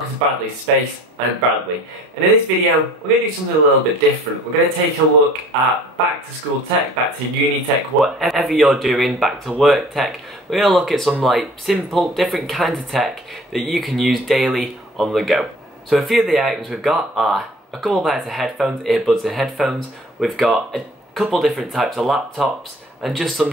This is Bradley's Space, I'm Bradley, and in this video we're going to do something a little bit different. We're going to take a look at back to school tech, back to uni tech, whatever you're doing, back to work tech. We're going to look at some like simple, different kinds of tech that you can use daily on the go. So a few of the items we've got are a couple pairs of headphones, earbuds and headphones. We've got a couple different types of laptops and just some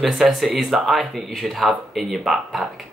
necessities that I think you should have in your backpack.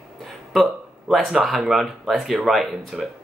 But let's not hang around, let's get right into it.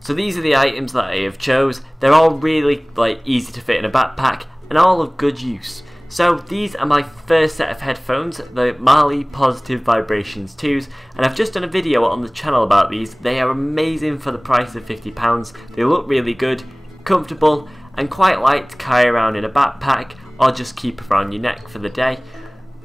So these are the items that I have chose. They're all really like easy to fit in a backpack and all of good use. So these are my first set of headphones, the Marley Positive Vibrations 2s, and I've just done a video on the channel about these. They are amazing for the price of £50. They look really good, comfortable, and quite light to carry around in a backpack or just keep around your neck for the day.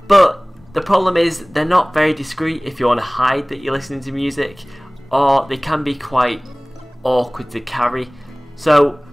But the problem is they're not very discreet if you want to hide that you're listening to music, or they can be quite awkward to carry. So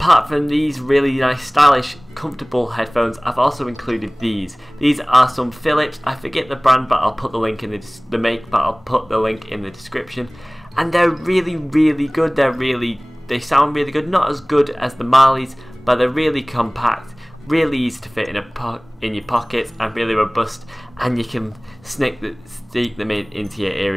apart from these really nice stylish comfortable headphones I've also included these. These are some Philips. I forget the brand but I'll put the link in the, the make but I'll put the link in the description. And they're really really good. They're really they sound really good. Not as good as the Marleys but they're really compact really easy to fit in a in your pockets and really robust. And you can sneak, the, sneak them in into your ear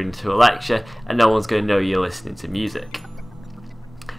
into a lecture and no one's going to know you're listening to music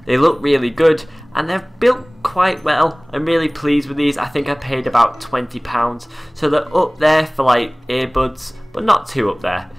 they look really good and they're built quite well. I'm really pleased with these. I think I paid about £20. So they're up there for like earbuds, but not too up there.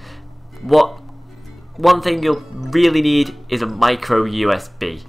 What one thing you'll really need is a micro USB.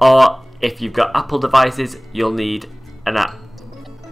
Or if you've got Apple devices, you'll need an app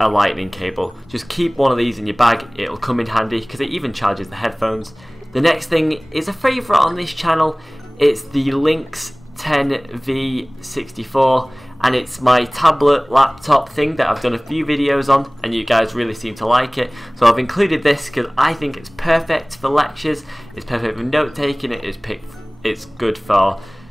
a lightning cable. Just keep one of these in your bag, it'll come in handy because it even charges the headphones. The next thing is a favourite on this channel, it's the Linx 10V64 and it's my tablet laptop thing that I've done a few videos on and you guys really seem to like it. So I've included this because I think it's perfect for lectures it's perfect for note taking it is picked it's good for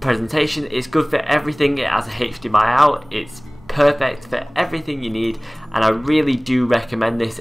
presentation it's good for everything it has a HDMI out it's perfect for everything you need and I really do recommend this.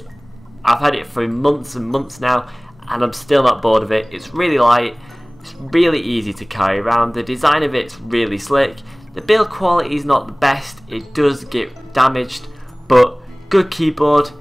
I've had it for months and months now and I'm still not bored of it. It's really light it's really easy to carry around. The design of it's really slick. The build quality is not the best. It does get damaged, but good keyboard.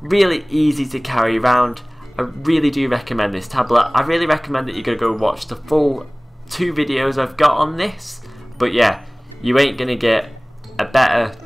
Really easy to carry around. I really do recommend this tablet. I really recommend that going to go watch the full two videos I've got on this. But yeah, you ain't going to get a better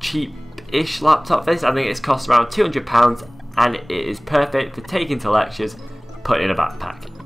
cheap-ish laptop for this. I think it's cost around £200 and it is perfect for taking to lectures, put in a backpack.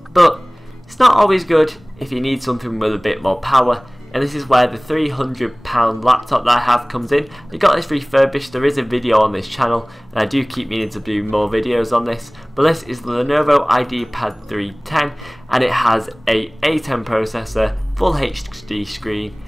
It's not always good if you need something with a bit more power and this is where the £300 laptop that I have comes in. I got this refurbished, there is a video on this channel and I do keep meaning to do more videos on this but this is the Lenovo IdeaPad 310 and it has a A10 processor, full HD screen,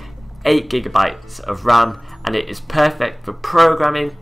8GB of RAM and it is perfect for programming,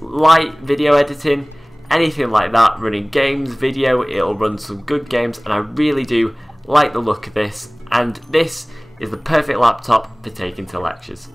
light video editing anything like that, running games, video, it'll run some good games and I really do like the look of this and this is the perfect laptop for taking to lectures.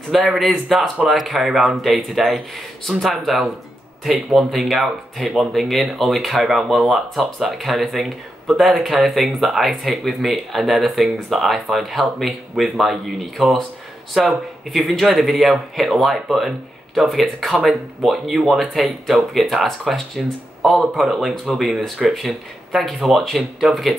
So there it is, that's what I carry around day to day. Sometimes I'll take one thing out, take one thing in, only carry around one laptop, that kind of thing. But they're the kind of things that I take with me and they're the things that I find help me with my uni course. So if you've enjoyed the video, hit the like button. Don't forget to comment what you want to take. Don't forget to ask questions. All the product links will be in the description. Thank you for watching. Don't forget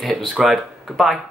to hit subscribe. Goodbye.